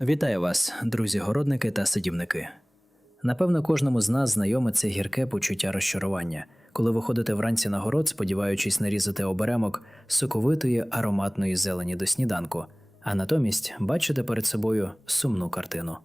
Вітаю вас, друзі-городники та садівники. Напевно, кожному з нас знайоме це гірке почуття розчарування, коли виходите вранці на город, сподіваючись нарізати оберемок соковитої ароматної зелені до сніданку, а натомість бачите перед собою сумну картину.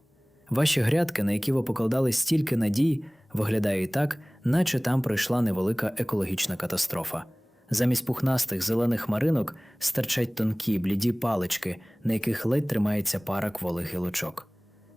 Ваші грядки, на які ви покладали стільки надій, виглядають так, наче там пройшла невелика екологічна катастрофа. Замість пухнастих зелених маринок стирчать тонкі, бліді палички, на яких ледь тримається пара кволих гілочок.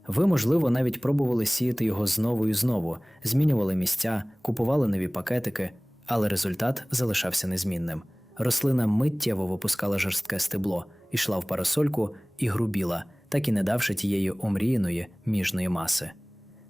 Ви, можливо, навіть пробували сіяти його знову і знову, змінювали місця, купували нові пакетики, але результат залишався незмінним. Рослина миттєво випускала жорстке стебло, йшла в парасольку і грубіла, так і не давши тієї омріяної міжної маси.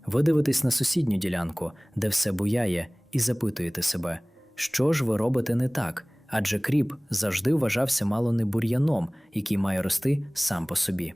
Ви дивитесь на сусідню ділянку, де все буяє, і запитуєте себе, що ж ви робите не так? Адже кріп завжди вважався мало не бур'яном, який має рости сам по собі.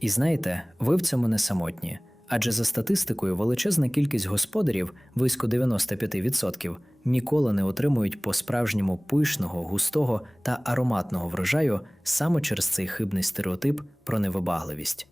І знаєте, ви в цьому не самотні. Адже за статистикою величезна кількість господарів, близько 95%, ніколи не отримують по-справжньому пишного, густого та ароматного врожаю саме через цей хибний стереотип про невибагливість.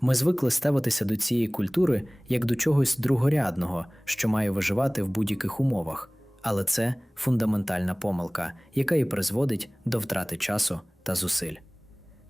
Ми звикли ставитися до цієї культури як до чогось другорядного, що має виживати в будь-яких умовах, але це фундаментальна помилка, яка і призводить до втрати часу та зусиль.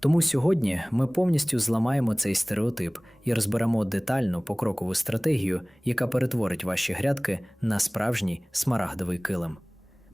Тому сьогодні ми повністю зламаємо цей стереотип і розберемо детальну покрокову стратегію, яка перетворить ваші грядки на справжній смарагдовий килим.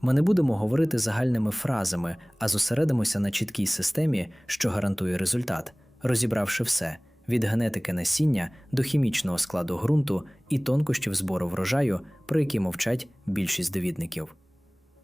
Ми не будемо говорити загальними фразами, а зосередимося на чіткій системі, що гарантує результат, розібравши все від генетики насіння до хімічного складу ґрунту і тонкощів збору врожаю, про які мовчать більшість довідників.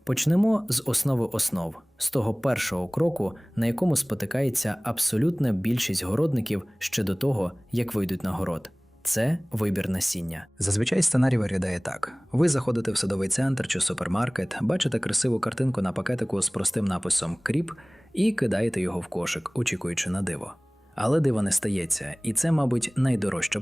Почнемо з основи основ, з того першого кроку, на якому спотикається абсолютна більшість городників ще до того, як вийдуть на город. Це вибір насіння. Зазвичай сценарій виглядає так: ви заходите в садовий центр чи супермаркет, бачите красиву картинку на пакетику з простим написом Кріп і кидаєте його в кошик, очікуючи на диво. Але диво не стається, і це, мабуть, найдорожча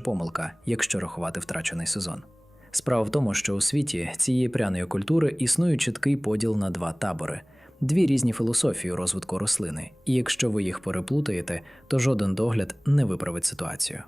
помилка, якщо рахувати втрачений сезон. Справа в тому, що у світі цієї пряної культури існує чіткий поділ на два табори, дві різні філософії розвитку рослини, і якщо ви їх переплутаєте, то жоден догляд не виправить ситуацію.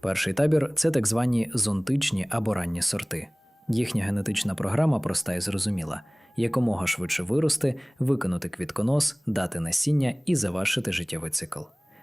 Перший табір це так звані зонтичні або ранні сорти. Їхня генетична програма проста і зрозуміла: якомога швидше вирости, викинути квітконос, дати насіння і завершити життєвий цикл.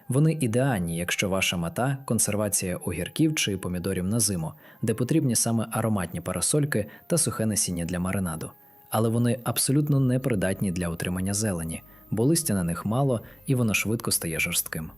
Вони ідеальні, якщо ваша мета консервація огірків чи помідорів на зиму, де потрібні саме ароматні парасольки та сухе насіння для маринаду. Але вони абсолютно непридатні для утримання зелені, бо листя на них мало і воно швидко стає жорстким.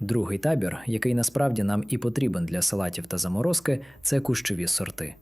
Другий табір, який насправді нам і потрібен для салатів та заморозки, це кущові сорти.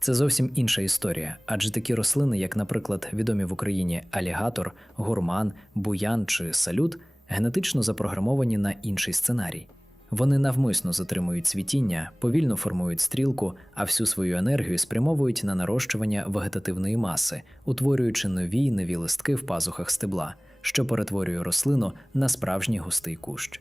Це зовсім інша історія, адже такі рослини, як, наприклад, відомі в Україні алігатор, гурман, буян чи салют, генетично запрограмовані на інший сценарій. Вони навмисно затримують цвітіння, повільно формують стрілку, а всю свою енергію спрямовують на нарощування вегетативної маси, утворюючи нові й нові листки в пазухах стебла, що перетворює рослину на справжній густий кущ.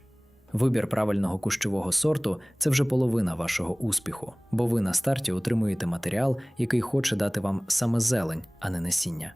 Вибір правильного кущового сорту це вже половина вашого успіху, бо ви на старті отримуєте матеріал, який хоче дати вам саме зелень, а не насіння.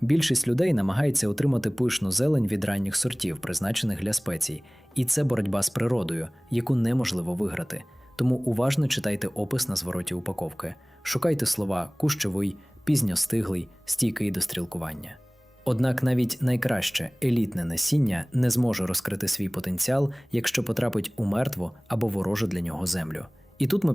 Більшість людей намагається отримати пишну зелень від ранніх сортів, призначених для спецій, і це боротьба з природою, яку неможливо виграти. Тому уважно читайте опис на звороті упаковки, шукайте слова кущовий, пізньостиглий, стійкий до стрілкування. Однак навіть найкраще елітне насіння не зможе розкрити свій потенціал, якщо потрапить у мертву або ворожу для нього землю. І тут ми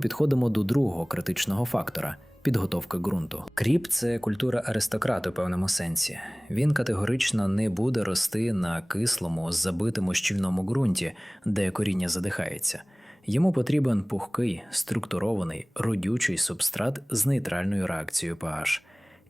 підходимо до другого критичного фактора підготовки ґрунту. Кріп це культура аристократу в певному сенсі. Він категорично не буде рости на кислому, забитому щільному ґрунті, де коріння задихається. Йому потрібен пухкий, структурований, родючий субстрат з нейтральною реакцією pH.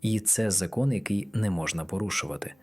І це закон, який не можна порушувати.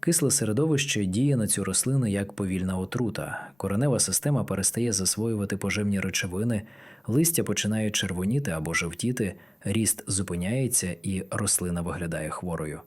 Кисле середовище діє на цю рослину як повільна отрута. Коренева система перестає засвоювати поживні речовини, листя починає червоніти або жовтіти, ріст зупиняється і рослина виглядає хворою.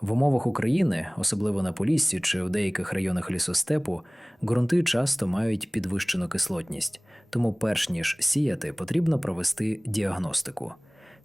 В умовах України, особливо на Поліссі чи в деяких районах лісостепу, ґрунти часто мають підвищену кислотність, тому, перш ніж сіяти, потрібно провести діагностику.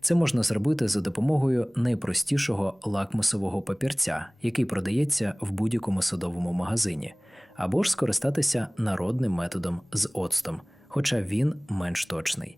Це можна зробити за допомогою найпростішого лакмусового папірця, який продається в будь-якому садовому магазині, або ж скористатися народним методом з оцтом, хоча він менш точний.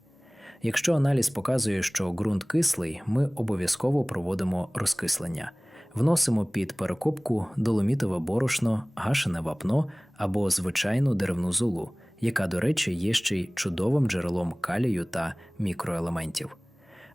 Якщо аналіз показує, що ґрунт кислий, ми обов'язково проводимо розкислення, вносимо під перекопку доломітове борошно, гашене вапно або звичайну деревну золу, яка, до речі, є ще й чудовим джерелом калію та мікроелементів.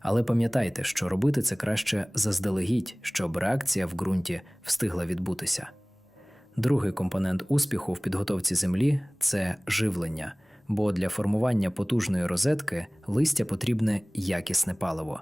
Але пам'ятайте, що робити це краще заздалегідь, щоб реакція в ґрунті встигла відбутися. Другий компонент успіху в підготовці землі це живлення, бо для формування потужної розетки листя потрібне якісне паливо.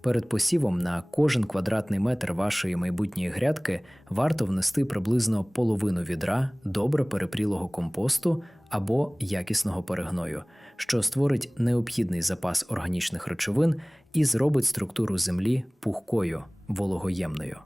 Перед посівом на кожен квадратний метр вашої майбутньої грядки варто внести приблизно половину відра добре перепрілого компосту або якісного перегною, що створить необхідний запас органічних речовин і зробить структуру землі пухкою, вологоємною.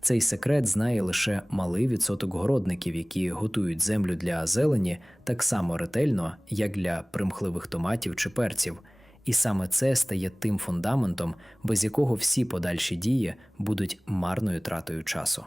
Цей секрет знає лише малий відсоток городників, які готують землю для зелені так само ретельно, як для примхливих томатів чи перців, і саме це стає тим фундаментом, без якого всі подальші дії будуть марною тратою часу.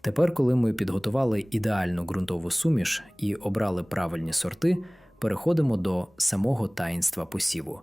Тепер, коли ми підготували ідеальну ґрунтову суміш і обрали правильні сорти, переходимо до самого таїнства посіву.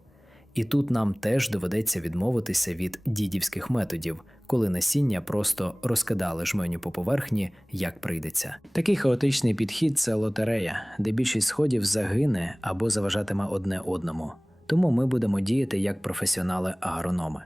І тут нам теж доведеться відмовитися від дідівських методів, коли насіння просто розкидали жменю по поверхні, як прийдеться. Такий хаотичний підхід це лотерея, де більшість сходів загине або заважатиме одне одному. Тому ми будемо діяти як професіонали-агрономи.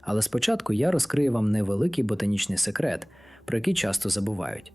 Але спочатку я розкрию вам невеликий ботанічний секрет, про який часто забувають.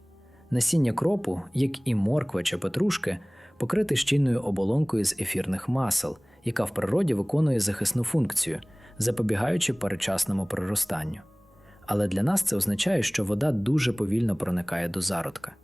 Насіння кропу, як і морква чи петрушки, покрите щільною оболонкою з ефірних масел, яка в природі виконує захисну функцію, запобігаючи передчасному проростанню. Але для нас це означає, що вода дуже повільно проникає до зародка.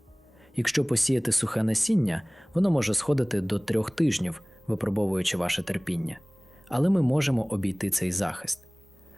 Якщо посіяти сухе насіння, воно може сходити до трьох тижнів, випробовуючи ваше терпіння. Але ми можемо обійти цей захист.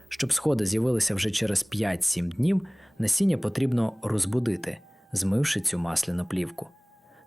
Щоб сходи з'явилися вже через 5-7 днів, насіння потрібно розбудити, змивши цю масляну плівку.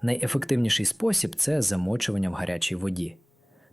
Найефективніший спосіб це замочування в гарячій воді.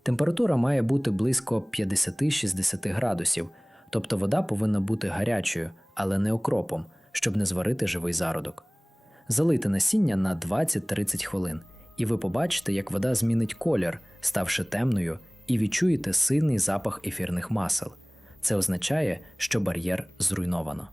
Температура має бути близько 50-60 градусів, тобто вода повинна бути гарячою, але не окропом, щоб не зварити живий зародок. Залийте насіння на 20-30 хвилин, і ви побачите, як вода змінить колір, ставши темною, і відчуєте сильний запах ефірних масел. Це означає, що бар'єр зруйновано.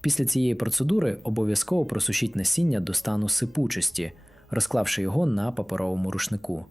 Після цієї процедури обов'язково просушіть насіння до стану сипучості, розклавши його на паперовому рушнику.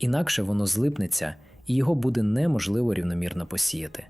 Інакше воно злипнеться і його буде неможливо рівномірно посіяти.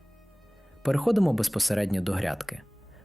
Переходимо безпосередньо до грядки.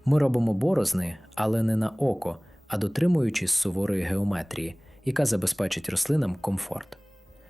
Ми робимо борозни, але не на око, а дотримуючись суворої геометрії, яка забезпечить рослинам комфорт.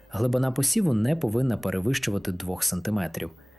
Глибина посіву не повинна перевищувати 2 см.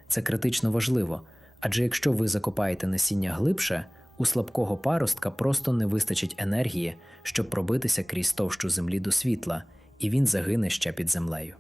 Це критично важливо, адже якщо ви закопаєте насіння глибше, у слабкого паростка просто не вистачить енергії, щоб пробитися крізь товщу землі до світла, і він загине ще під землею.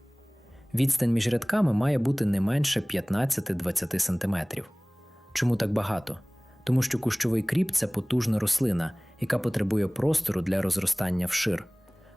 Відстань між рядками має бути не менше 15-20 см. Чому так багато? Тому що кущовий кріп це потужна рослина, яка потребує простору для розростання вшир,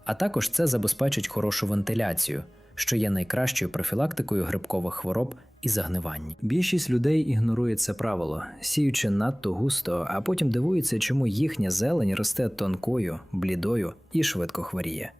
а також це забезпечить хорошу вентиляцію, що є найкращою профілактикою грибкових хвороб і загнивання. Більшість людей ігнорує це правило, сіючи надто густо, а потім дивуються, чому їхня зелень росте тонкою, блідою і швидко хворіє.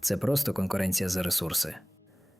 Це просто конкуренція за ресурси.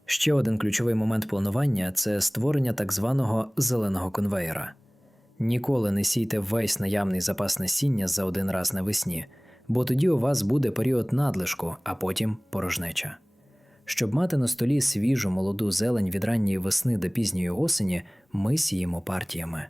Ще один ключовий момент планування це створення так званого зеленого конвейера. Ніколи не сійте весь наявний запас насіння за один раз навесні, бо тоді у вас буде період надлишку, а потім порожнеча. Щоб мати на столі свіжу молоду зелень від ранньої весни до пізньої осені, ми сіємо партіями.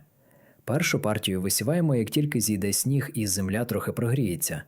Першу партію висіваємо, як тільки зійде сніг і земля трохи прогріється.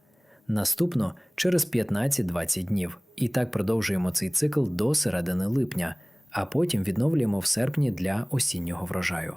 Наступно через 15-20 днів, і так продовжуємо цей цикл до середини липня, а потім відновлюємо в серпні для осіннього врожаю.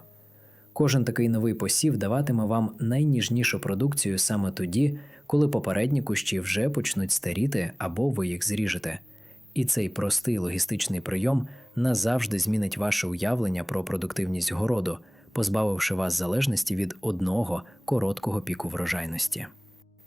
Кожен такий новий посів даватиме вам найніжнішу продукцію саме тоді, коли попередні кущі вже почнуть старіти або ви їх зріжете. І цей простий логістичний прийом назавжди змінить ваше уявлення про продуктивність городу, позбавивши вас залежності від одного короткого піку врожайності.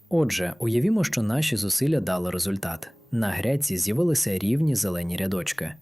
Отже, уявімо, що наші зусилля дали результат. На грядці з'явилися рівні зелені рядочки.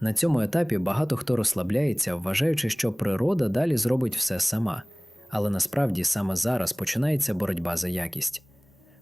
На цьому етапі багато хто розслабляється, вважаючи, що природа далі зробить все сама, але насправді саме зараз починається боротьба за якість.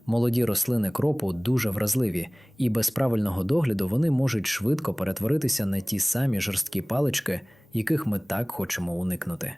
Молоді рослини кропу дуже вразливі, і без правильного догляду вони можуть швидко перетворитися на ті самі жорсткі палички, яких ми так хочемо уникнути.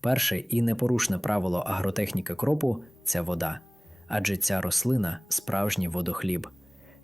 Перше і непорушне правило агротехніки кропу це вода, адже ця рослина справжній водохліб.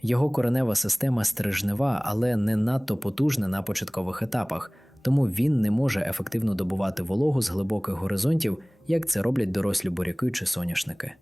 Його коренева система стрижнева, але не надто потужна на початкових етапах, тому він не може ефективно добувати вологу з глибоких горизонтів, як це роблять дорослі буряки чи соняшники.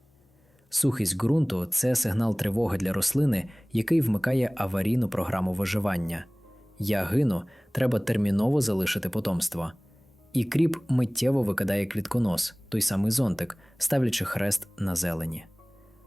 Сухість ґрунту це сигнал тривоги для рослини, який вмикає аварійну програму виживання. Я гину, треба терміново залишити потомство. І кріп миттєво викидає квітконос, той самий зонтик, ставлячи хрест на зелені.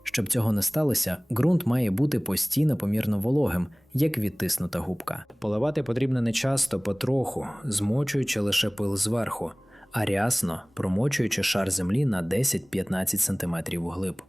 Щоб цього не сталося, ґрунт має бути постійно помірно вологим, як відтиснута губка. Поливати потрібно не часто, потроху, змочуючи лише пил зверху, а рясно промочуючи шар землі на 10-15 см вглиб.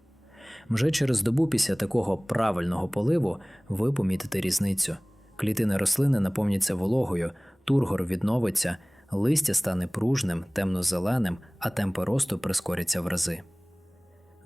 Вже через добу після такого правильного поливу ви помітите різницю. Клітини рослини наповняться вологою, тургор відновиться, листя стане пружним, темно-зеленим, а темпи росту прискоряться в рази.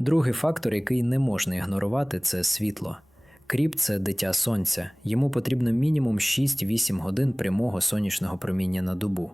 Другий фактор, який не можна ігнорувати, це світло. Кріп це дитя сонця, йому потрібно мінімум 6-8 годин прямого сонячного проміння на добу.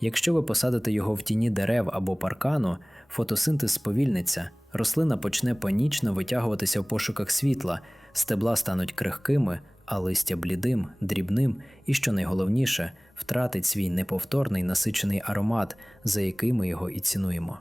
Якщо ви посадите його в тіні дерев або паркану, фотосинтез сповільниться, рослина почне панічно витягуватися в пошуках світла, стебла стануть крихкими, а листя блідим, дрібним і, що найголовніше, втратить свій неповторний насичений аромат, за який ми його і цінуємо.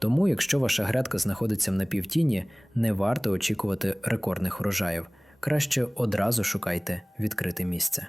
Тому, якщо ваша грядка знаходиться в напівтіні, не варто очікувати рекордних врожаїв, краще одразу шукайте відкрите місце.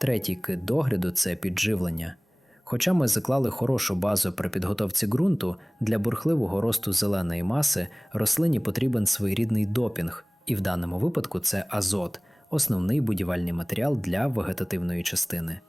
Третій кит догляду це підживлення. Хоча ми заклали хорошу базу при підготовці ґрунту, для бурхливого росту зеленої маси рослині потрібен своєрідний допінг, і в даному випадку це азот, основний будівельний матеріал для вегетативної частини.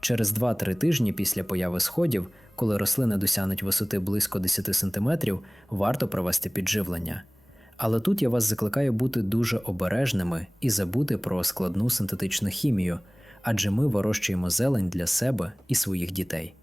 Через 2-3 тижні після появи сходів, коли рослини досягнуть висоти близько 10 см, варто провести підживлення. Але тут я вас закликаю бути дуже обережними і забути про складну синтетичну хімію, адже ми вирощуємо зелень для себе і своїх дітей.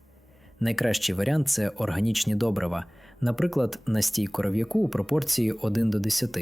Найкращий варіант це органічні добрива, наприклад, настій коров'яку у пропорції 1 до 10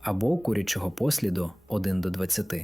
або курячого посліду 1 до 20.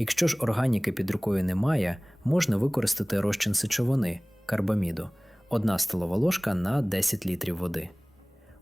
Якщо ж органіки під рукою немає, можна використати розчин сечовини карбаміду 1 столова ложка на 10 літрів води.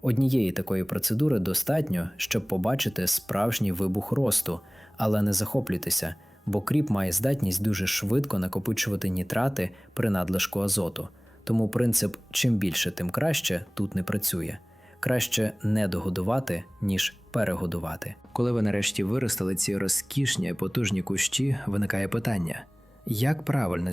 Однієї такої процедури достатньо, щоб побачити справжній вибух росту, але не захоплюйтеся, бо кріп має здатність дуже швидко накопичувати нітрати при надлишку азоту, тому принцип чим більше, тим краще тут не працює. Краще не догодувати, ніж перегодувати. Коли ви нарешті виростили ці розкішні потужні кущі, виникає питання: як правильно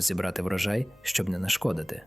зібрати врожай, щоб не нашкодити?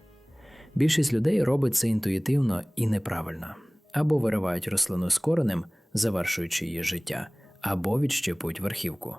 Більшість людей робить це інтуїтивно і неправильно, або виривають рослину з коренем, завершуючи її життя, або відщипують верхівку.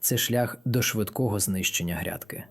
Це шлях до швидкого знищення грядки.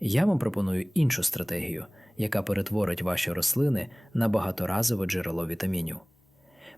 Я вам пропоную іншу стратегію, яка перетворить ваші рослини на багаторазове джерело вітамінів.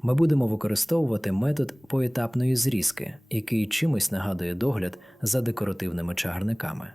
Ми будемо використовувати метод поетапної зрізки, який чимось нагадує догляд за декоративними чагарниками.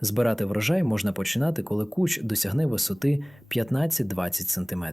Збирати врожай можна починати, коли куч досягне висоти 15-20 см.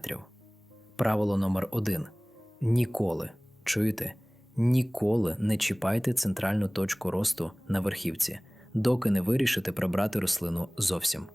Правило номер 1 Ніколи чуєте? Ніколи не чіпайте центральну точку росту на верхівці, доки не вирішите прибрати рослину зовсім.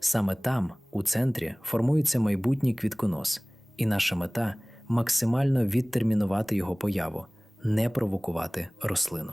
Саме там, у центрі, формується майбутній квітконос, і наша мета максимально відтермінувати його появу, не провокувати рослину.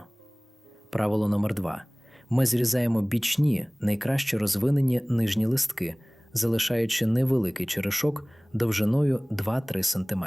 Правило номер 2 Ми зрізаємо бічні, найкраще розвинені нижні листки, залишаючи невеликий черешок довжиною 2-3 см.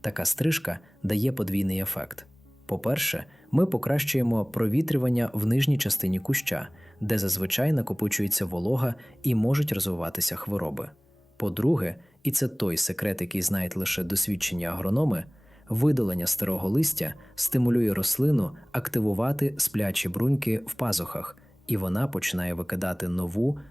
Така стрижка дає подвійний ефект. По-перше, ми покращуємо провітрювання в нижній частині куща, де зазвичай накопичується волога і можуть розвиватися хвороби. По-друге, і це той секрет, який знають лише досвідчені агрономи, видалення старого листя стимулює рослину активувати сплячі бруньки в пазухах, і вона починає викидати нову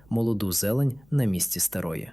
молоду зелень на місці старої.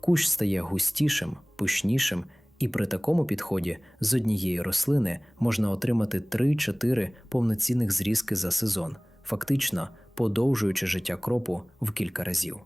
Кущ стає густішим, пишнішим, і при такому підході з однієї рослини можна отримати 3-4 повноцінних зрізки за сезон, фактично подовжуючи життя кропу в кілька разів.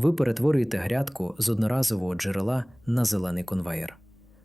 Ви перетворюєте грядку з одноразового джерела на зелений конвейер.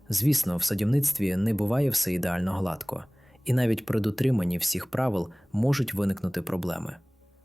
Звісно, в садівництві не буває все ідеально гладко, і навіть при дотриманні всіх правил можуть виникнути проблеми.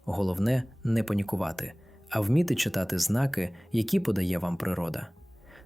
Головне не панікувати, а вміти читати знаки, які подає вам природа.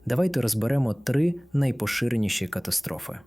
Давайте розберемо три найпоширеніші катастрофи.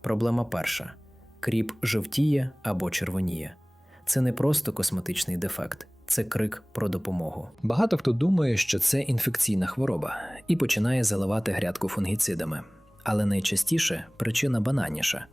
Проблема перша: кріп жовтіє або червоніє. Це не просто косметичний дефект, це крик про допомогу. Багато хто думає, що це інфекційна хвороба і починає заливати грядку фунгіцидами. Але найчастіше причина банальніша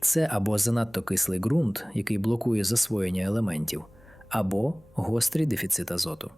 це або занадто кислий ґрунт, який блокує засвоєння елементів, або гострий дефіцит азоту.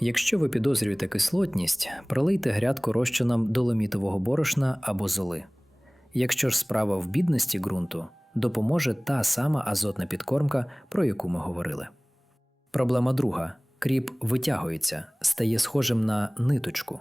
Якщо ви підозрюєте кислотність, пролийте грядку розчином доломітового борошна або золи. Якщо ж справа в бідності ґрунту, допоможе та сама азотна підкормка, про яку ми говорили. Проблема друга: кріп витягується, стає схожим на ниточку.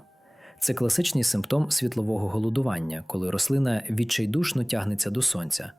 Це класичний симптом світлового голодування, коли рослина відчайдушно тягнеться до сонця,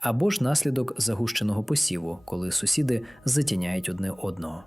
або ж наслідок загущеного посіву, коли сусіди затіняють одне одного.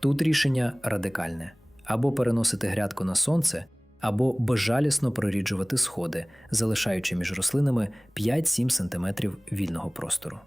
Тут рішення радикальне: або переносити грядку на сонце, або безжалісно проріджувати сходи, залишаючи між рослинами 5-7 см вільного простору.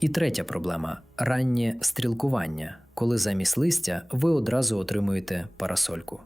І третя проблема раннє стрілкування, коли замість листя ви одразу отримуєте парасольку.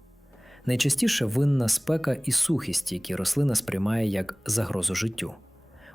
Найчастіше винна спека і сухість, які рослина сприймає як загрозу життю.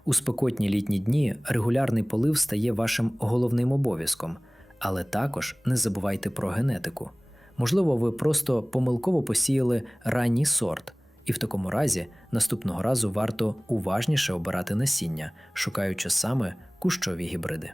У спекотні літні дні регулярний полив стає вашим головним обов'язком, але також не забувайте про генетику. Можливо, ви просто помилково посіяли ранній сорт, і в такому разі наступного разу варто уважніше обирати насіння, шукаючи саме кущові гібриди.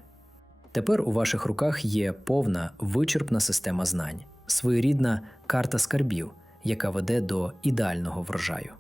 Тепер у ваших руках є повна вичерпна система знань, своєрідна карта скарбів, яка веде до ідеального врожаю.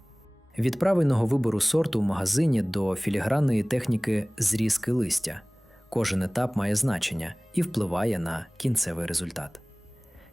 Від правильного вибору сорту в магазині до філігранної техніки зрізки листя. Кожен етап має значення і впливає на кінцевий результат.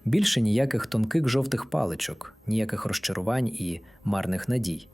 Більше ніяких тонких жовтих паличок, ніяких розчарувань і марних надій.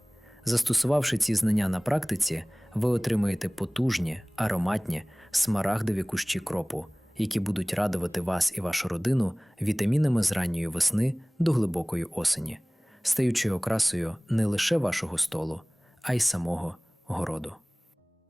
Застосувавши ці знання на практиці, ви отримаєте потужні, ароматні, смарагдові кущі кропу, які будуть радувати вас і вашу родину вітамінами з ранньої весни до глибокої осені, стаючи окрасою не лише вашого столу, а й самого городу.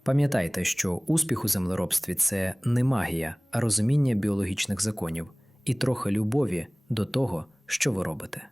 Пам'ятайте, що успіх у землеробстві це не магія, а розуміння біологічних законів і трохи любові до того, що ви робите.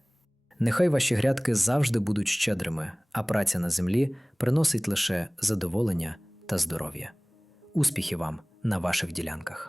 Нехай ваші грядки завжди будуть щедрими, а праця на землі приносить лише задоволення та здоров'я. Успіхів вам на ваших ділянках!